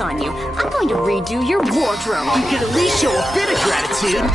this on you. I'm going to redo your wardrobe. You can at least show a bit of gratitude.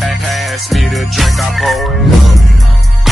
Pass me the drink, I pour it up.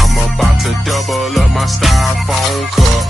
I'm about to double up my styrofoam cup.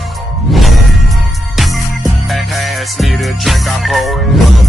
Pass me the drink, I pour it up.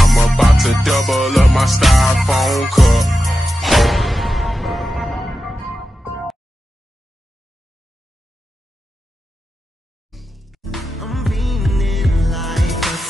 I'm about to double up my styrofoam cup.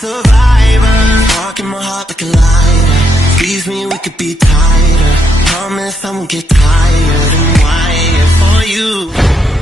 Survivor. Walking my heart like a lighter. Squeeze me, we could be tighter. Promise I won't get tired and wired for you.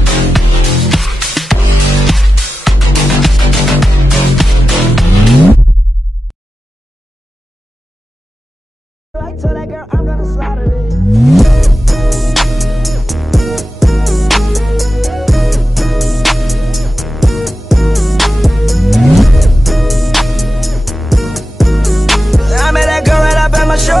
My show.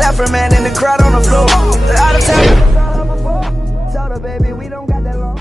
Left her man in the crowd on the floor. Out of town. Told her, baby, we don't got that long.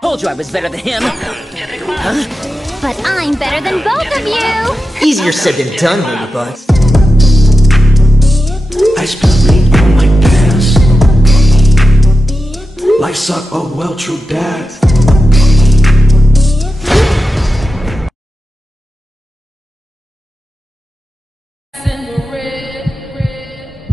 Told you I was better than him. But I'm better than both of you! Easier said than done, Ladybug. I spilled me on my pants. Life suck, oh well, true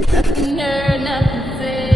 dad. Feels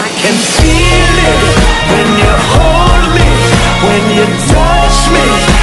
I can feel it when you hold me, when you touch me.